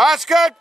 That's good,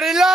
Good,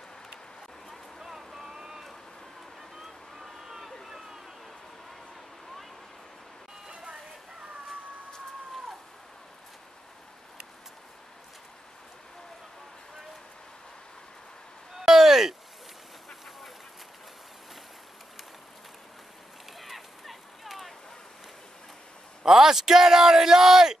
Let's get out of light!